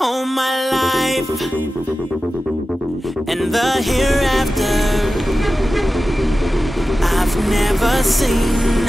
All my life and the hereafter, I've never seen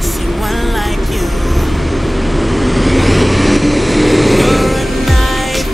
someone like you. You're a knife,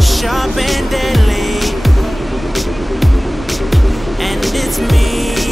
sharp and deadly, and it's me.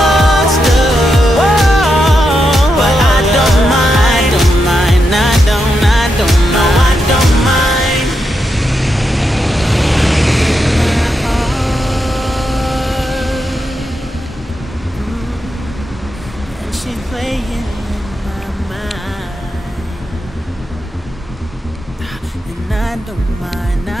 don't mind.